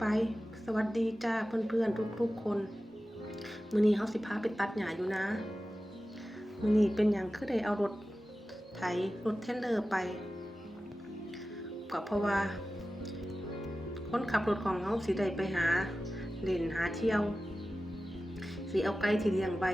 ไป สวัสดีจ้าเพื่อนๆทุกๆคนมื้อนี้เฮาสิพาไปตัดหญ้าอยู่นะ มื้อนี้เป็นหยังคือได้เอารถไถรถเทรลเลอร์ไปก็เพราะว่า คนขับรถของเฮาสิได้ไปหาเล่นหาเที่ยวสิเอาไก่ที่เลี้ยงไว้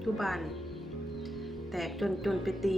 อยู่บ้าน แตกจนจนไปตี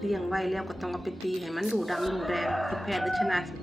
เลี้ยงไว้แล้วก็ต้องเอาไปตีให้มันดูดำดูแดงสิแพ้หรือชนะสิ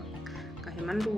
ก็ให้มันดู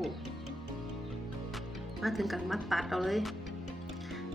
มาถึงกับมาตัดเอาเลย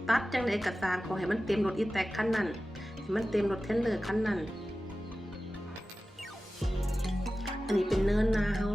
ตัดจังไดกระสร้างขอให้มันเต็มรถอีแตกคันนั้นให้มันเต็มรถเทรลเลอร์คันนั้น อันนี้เป็นเนินนาเฮา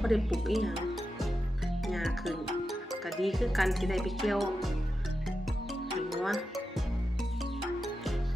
บ่ได้ปลูกอีหยังหญ้าขึ้นก็ดีคือกันสิได้ไปเกี่ยวเห็นว่า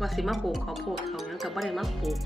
ว่าสิมาปลูกเขาโพดเขาหยังก็บ่ได้มาปลูก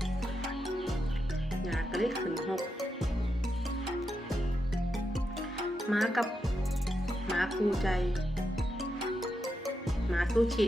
หญ้าก็เลยขึ้นหกมากับ หมาคู่ใจ หมาซูชิ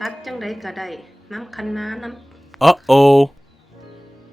ตัดจังไดก็ได้ น้ำคันนาน้ำ Uh-oh.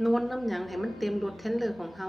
นวลน้ำหยังให้มันเต็มรถเทนเลอร์ของเขา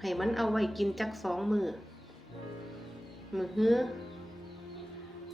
ให้มันเอาไว้กินจักสองมือ มือฮื้อ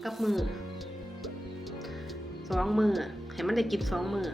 กับมือสองมือให้มันได้กินสองมือ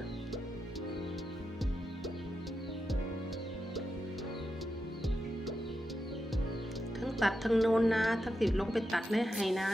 ตัดทั้งโน้นนะ ทั้งติดลงไปตัดในไฮนะ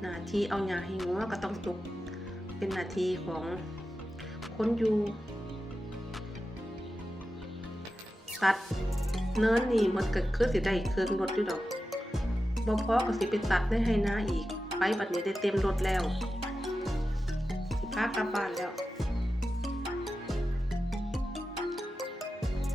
หน้าที่เอาหญ้าให้งัวก็ต้องตก เป็นหน้าที่ของคนอยู่ตัดเนินนี่มันก็คือสิได้เครื่องรถอยู่ดอกบ่พอก็สิไปตัดได้ให้นาอีก ไปบัดนี้ได้เต็มรถแล้ว สิพากลับบ้านแล้ว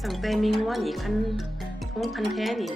ตั้งแต่มีงัวนี่คันทงคันแท้นี่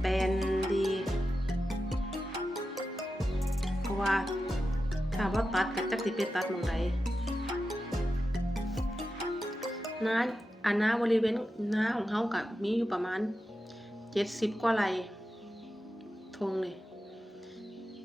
แปลนดี เพราะว่าถ้าว่าตัดก็จักสิไปตัดมองใดน้าอานาบริเวณน้าของเขากับมีอยู่ประมาณเจ็ดสิบกว่าไรทงเลย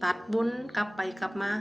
ตัดบนกลับไปกลับมา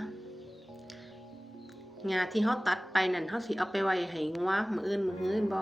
หญ้าที่เขาตัดไปนั่นเขาสิเอาไปไว้ให้งัวมืออื่นมือหื้นบ่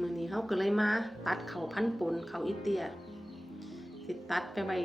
มือนี้เขาก็เลยมา ตัดเขาพันปนเขาอีเตียสิตัดไปไว้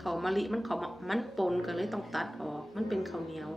เขามะลิมันเขามันปนก็เลยต้องตัดออก มันเป็นเขาเหนียว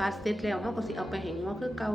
ตัดเสร็จแล้วเขาก็สิเอาไปแหงงัวคือเกา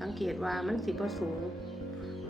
สังเกตว่ามันสิบ่สูง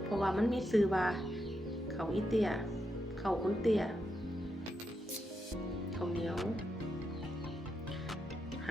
เพราะว่ามันมีซื้อว่าเขาอีเตียเขาคนเตียเขาเหนียว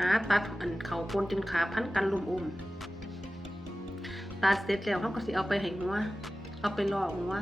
หาตัดอันเขาปนจนขาพันกันลุมอุ้มตัดเสร็จแล้วเขาก็สิเอาไปแหงงัวเอาไปลอกงัว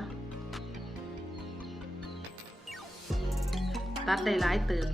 ตัดได้หลายเติบ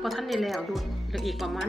พอท่านได้แล้วดูเหลืออีกประมาณ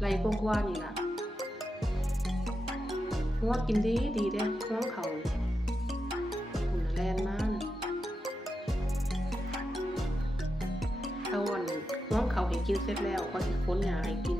ไรกว่างๆนี่ล่ะหัวกินดีดีเด้หัวเขาหุ่นแลนมากเอาวัน หัวเขาให้กินเสร็จแล้วก็สิค้นหยาให้กิน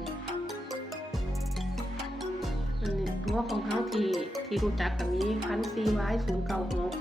อันนี้หัวของเขาที่ที่รู้จักกับนี้พันซีไว้ศูนย์เก้าหก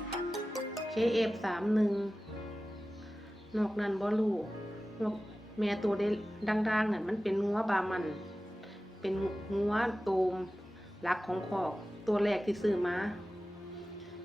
เคเอฟสามหนึ่งนอกนั้นบ่รู้ว่าแม่ตัวได้ดังๆนั่นมันเป็นงัวบามัน เป็นงัวโตมรักของคอกตัวแรกที่ซื้อมา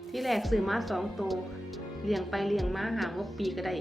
ที่แรกซื้อมาสองตัวเลี้ยงไปเลี้ยงมาหาหกปีก็ได้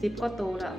สิบก็โตแล้ว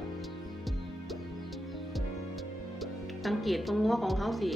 สังเกตตรงงัวของเขาสิ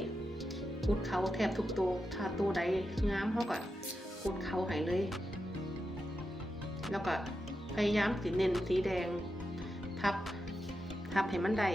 กุดเขาแทบทุกตัวถ้าตัวใดงามเขาก็กุดเขาหายเลย แล้วก็พยายามสีเน้นสีแดง ทับ ทับให้มันได้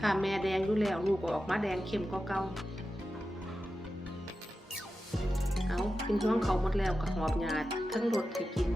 ถ้าแม่แดงอยู่แล้วลูกก็ออกมาแดงเข้มก็เก่าเอากินท้องเขาหมดแล้วก็หอบหยาดทั้งรถให้กิน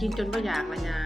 กินจนว่อยากละยา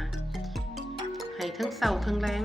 ทั้งเศร้าทั้งแรง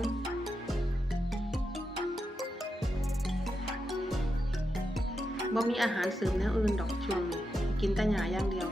บ่มีอาหารเสริมแนวอื่นดอกช่วงนี้กินแต่หญ้าอย่างเดียว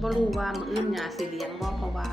บ่รู้ว่ามื้ออื่นหญ้าสิเลี้ยงบ่เพราะว่า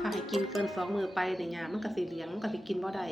ถ้าให้กินเกินสองมื้อไปเนี่ยหญ้ามันก็สิเลี้ยงมันก็สิกินบ่ได้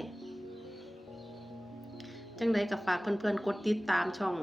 จังใดก็ฝากเพื่อนๆกดติดตามช่อง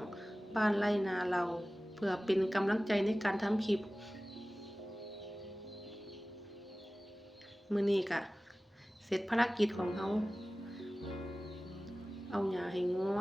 บ้านไร่นาเรา เพื่อเป็นกำลังใจในการทำคลิป มือนี้กะเสร็จภารกิจของเขา เอาหญ้าให้งัว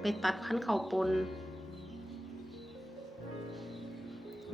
ไปตัดพันธุ์ข้าปน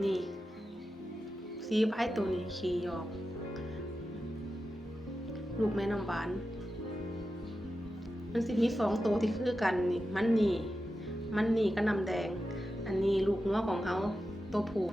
นี่สีไพ่ตัวนี้ขี่ออกลูกแม่น้ำหวาน มันสิมีสองตัวที่คือกันนี่ มันนี่ มันนี่ก็นำแดง อันนี้ลูกงัวของเขาตัวผูก